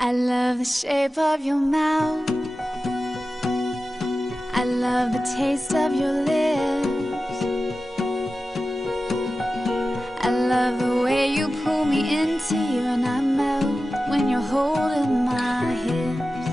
I love the shape of your mouth. I love the taste of your lips. I love the way you pull me into you and I melt when you're holding my hips.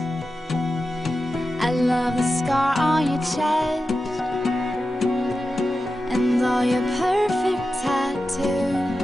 I love the scar on your chest and all your perfect tattoos.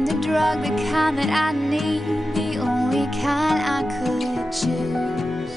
Kind of drug, the kind that I need, the only kind I could choose.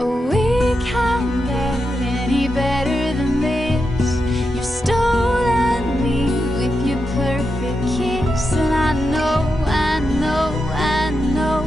Oh, we can't get any better than this. You've stolen me with your perfect kiss, and I know, I know, I know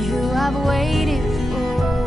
you I've waited for.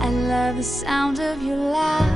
I love the sound of your laugh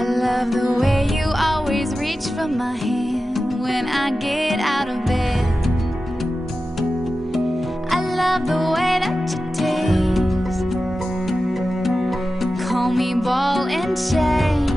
I love the way you always reach for my hand when I get out of bed. I love the way that you taste. Call me ball and chain.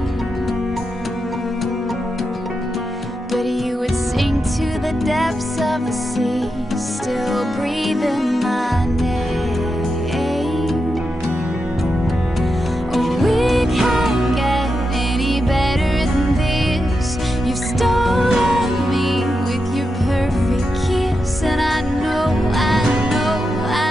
But you would sink to the depths of the sea, still breathing my name.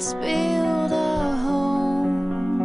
Let's build a home.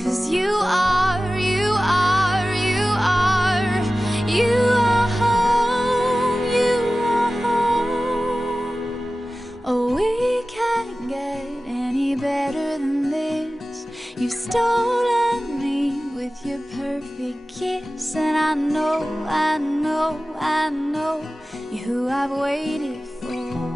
Cause you are, you are, you are, you are home, you are home. Oh, we can't get any better than this. You've stolen me with your perfect kiss, and I know, I know, I know you're who I've waited for.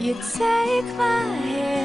You take my hand